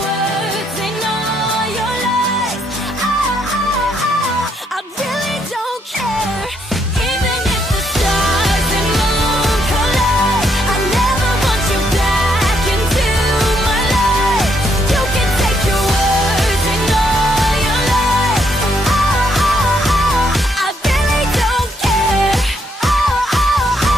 away.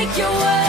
take your word.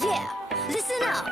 Yeah, listen up.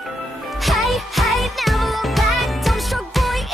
Hey, hey, never look back.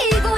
Ego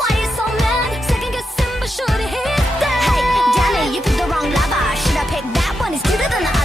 why you so mad? Second but hit that. Hey, Demi, you picked the wrong lover. Should that one? Cuter than the